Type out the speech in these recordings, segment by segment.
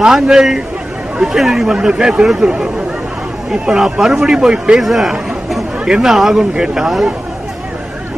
நாங்கள் உச்ச நீதிமன்றத்தை திருத்திருக்கிறோம் இப்ப நான் மறுபடி போய் பேச என்ன ஆகும்னு கேட்டால்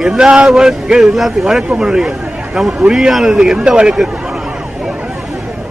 எல்லா வழக்கு எல்லாத்துக்கும் வழக்கு நமக்கு உரியானது எந்த வழக்குக்கு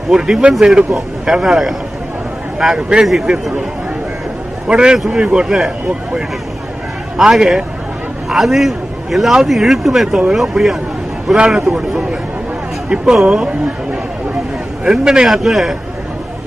ஒரு டிஃபென்ஸ் எடுக்கும் கர்நாடகா. நாங்க பேசி தீர்த்துக்கிறோம் உடனே சுப்ரீம் கோர்ட்ல ஓகே போயிட்டு இருக்கோம். ஆக அது எல்லாத்தையும் இழுக்குமே தவிர முடியாது உதாரணத்துக்கு ஒன்று சொல்றேன். இப்போ ரெண்மனை ஆற்றுல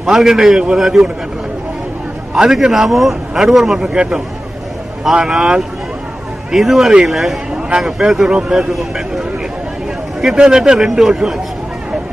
மார்கண்டை வராதி ஒன்று கட்டுறாங்க அதுக்கு நாம நடுவர் மன்றம் கேட்டோம். ஆனால் இதுவரையில் நாங்கள் பேசுகிறோம் பேசுகிறோம் பேசுகிறோம் கிட்டத்தட்ட ரெண்டு வருஷம் ஆச்சு.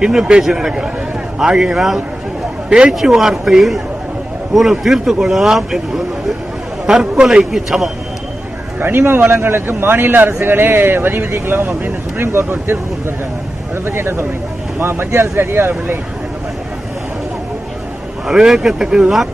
இன்னும் பேச்சு நடக்கிறது ஆகையினால் பேச்சுவார்த்தையில் மூலம் தீர்த்து கொள்ளலாம் என்று சொல்வது தற்கொலைக்கு சமம். கனிம வளங்களுக்கு மாநில அரசுகளே வரி விதிக்கலாம் அப்படின்னு சுப்ரீம் கோர்ட் ஒரு தீர்ப்பு கொடுத்துருக்காங்க. அதை பத்தி என்ன சொல்றீங்க? மத்திய அரசு அதிகாரம் இல்லை. வரவேற்கத்தக்கதுதான்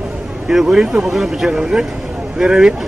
இது குறித்து முதலமைச்சர் அவர்கள் விரைவில்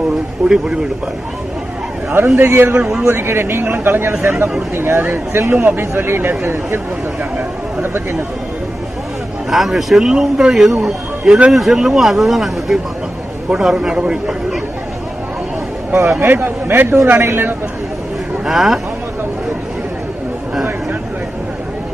ஒரு கூடி முடிவெடுப்பார் அருந்ததியர்கள் உள்ஒதுக்கீடு நீங்களும் கலைஞரும் சேர்ந்து தான் கொடுத்தீங்க. அது செல்லும் அப்படின்னு சொல்லி நேற்று தீர்ப்பு கொடுத்திருக்காங்க. அதை பத்தி என்ன நாங்கள் செல்லுன்ற எது எது செல்லுமோ அதை தான் நாங்கள் தீர்மானம் கொண்டு வர நடவடிக்கை பண்ணுறோம். இப்போ மேட்டூர் அணையில்.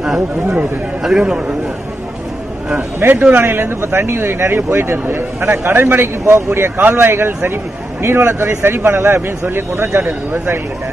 அதுக்கு என்ன பண்றது ஆ. மேட்டூர் அணையிலேருந்து இப்போ தண்ணி நிறைய போயிட்டு இருக்கு. ஆனால் கடைமடைக்கு போகக்கூடிய கால்வாய்கள் சரி நீர்வளத்துறை சரி பண்ணலை அப்படின்னு சொல்லி குற்றச்சாட்டு இருக்கு விவசாயிகள்கிட்ட.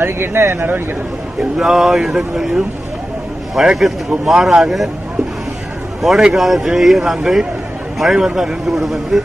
அதுக்கு என்ன நடவடிக்கை இருக்கு எல்லா இடங்களிலும் வழக்கத்துக்கு மாறாக கோடை காலத்திலேயே நாங்கள் மழை வந்தால் நின்று விடும் என்று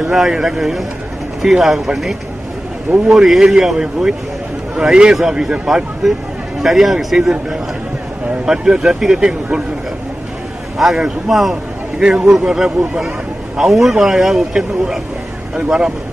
எல்லா இடங்களிலும் சீராக பண்ணி ஒவ்வொரு ஏரியாவை போய் ஒரு ஐஏஎஸ் ஆபீஸரை பார்த்து சரியாக செய்திருக்காங்க மற்ற சர்டிஃபிகேட்டை எங்களுக்கு கொடுத்துருக்காங்க ஆக சும்மா இதே எங்கள் ஊருக்கு வர்ற ஊருக்கு வர அவங்க ஊருக்கு வர ஏதாவது ஒரு சின்ன ஊராக அதுக்கு வராமல்.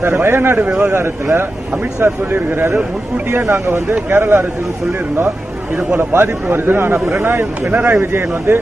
சார் வயநாடு விவகாரத்துல அமித்ஷா சொல்லியிருக்கிறாரு முன்கூட்டியே நாங்க வந்து கேரள அரசுக்கு சொல்லியிருந்தோம். இது போல பாதிப்பு வருது ஆனா பினராயி பினராயி விஜயன் வந்து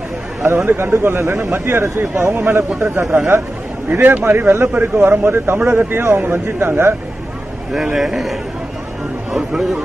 அதை வந்து கண்டுகொள்ளலைன்னு மத்திய அரசு இப்ப அவங்க மேல குற்றம் சாட்டுறாங்க. இதே மாதிரி வெள்ளப்பெருக்கு வரும்போது தமிழகத்தையும் அவங்க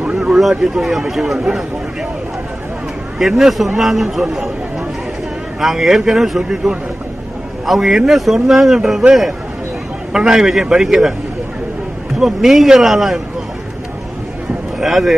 உள் உள்ளாட்சித்துறை அமைச்சர் வந்து நாங்கள் என்ன சொன்னாங்கன்னு சொன்னோம் நாங்கள் ஏற்கனவே சொல்லிட்டோம் அவங்க என்ன சொன்னாங்கன்றத பினராயி விஜயன் படிக்கிறாங்க சும்மா மீகரா தான் இருக்கும். அதாவது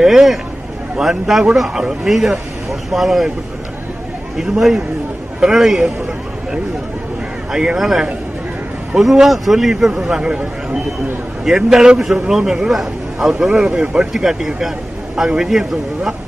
வந்தா கூட அவர் மீக மோசமாக ஏற்பட்டு இது மாதிரி பிரளை ஏற்படும். அதனால பொதுவாக சொல்லிட்டு சொன்னாங்களே எந்த அளவுக்கு சொல்லணும் என்ற அவர் சொல்ற படிச்சு காட்டியிருக்கார். ஆக விஜயன் சொல்றதுதான்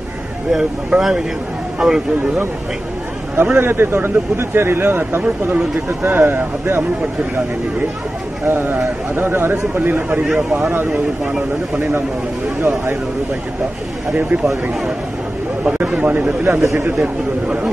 பினராயி விஜயன் அவர் சொல்றதுதான் உண்மை. தமிழகத்தை தொடர்ந்து புதுச்சேரியில அந்த தமிழ் புதல்வர் திட்டத்தை அப்படியே அமல்படுத்தியிருக்காங்க இன்னைக்கு. அதாவது அரசு பள்ளியில் படிக்கிற ஆறாவது வகுப்பு மாணவர்லேருந்து பன்னிரெண்டாம் வகுப்பு வரைக்கும் ஆயிரம் ரூபாய் திட்டம். அதை எப்படி பார்க்குறீங்க சார்? பக்கத்து மாநிலத்தில் அந்த திட்டத்தை சார்.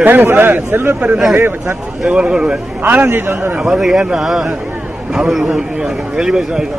அதே போல செல்வ பெருந்தகை வந்துடுறேன் அதாவது ஏன்னா அவர் எலிவேஷன்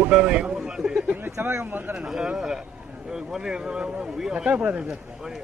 வந்துடுறேன் நான். முன்னாடி